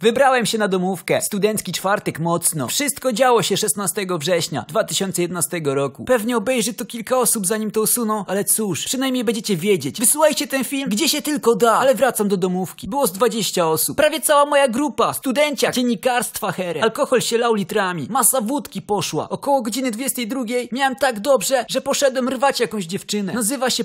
Wybrałem się na domówkę. Studencki czwartek mocno. Wszystko działo się 16 września 2011 roku. Pewnie obejrzy to kilka osób zanim to usuną, ale cóż, przynajmniej będziecie wiedzieć. Wysyłajcie ten film gdzie się tylko da. Ale wracam do domówki. Było z 20 osób. Prawie cała moja grupa. Studenciak, dziennikarstwa here. Alkohol się lał litrami. Masa wódki poszła. Około godziny 22 miałem tak dobrze, że poszedłem rwać jakąś dziewczynę. Nazywa się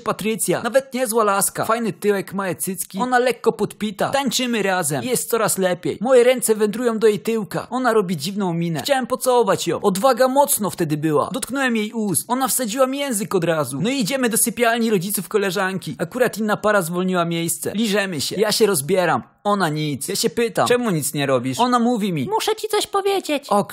Patrycja. Nawet niezła laska. Fajny tyłek, małe cycki. Ona lekko podpita. Tańczymy razem. Jest coraz lepiej. Moje ręce wędrują do jej tyłka. Ona robi dziwną minę. Chciałem pocałować ją. Odwaga mocno wtedy była. Dotknąłem jej ust. Ona wsadziła mi język od razu. No i idziemy do sypialni rodziców koleżanki. Akurat inna para zwolniła miejsce. Liżemy się. Ja się rozbieram. Ona nic. Ja się pytam, czemu nic nie robisz? Ona mówi mi, Muszę ci coś powiedzieć. ok,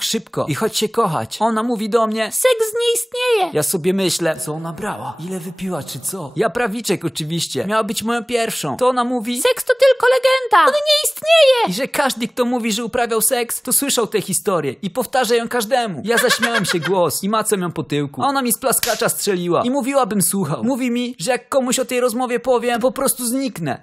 szybko i chodź się kochać. Ona mówi do mnie, Seks nie istnieje. ja sobie myślę, co ona brała? Ile wypiła, czy co? Ja prawiczek oczywiście. Miała być moją pierwszą. To ona mówi, Seks to tylko legenda. On nie istnieje. I że każdy, kto mówi, że uprawiał seks, to słyszał tę historię i powtarza ją każdemu. Ja zaśmiałem się głos i macam ją po tyłku. Ona mi z plaskacza strzeliła i mówiła, bym słuchał. Mówi mi, że jak komuś o tej rozmowie powiem, to po prostu zniknę.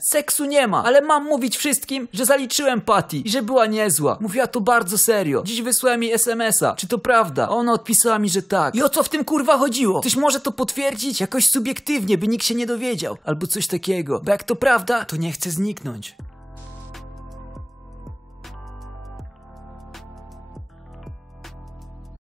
Seksu nie ma, ale mam mówić wszystkim, że zaliczyłem Patty i że była niezła. Mówiła to bardzo serio. Dziś wysłałem jej SMS-a. Czy to prawda? A ona odpisała mi, że tak. I o co w tym kurwa chodziło? Ktoś może to potwierdzić jakoś subiektywnie, by nikt się nie dowiedział. Albo coś takiego. Bo jak to prawda, to nie chcę zniknąć.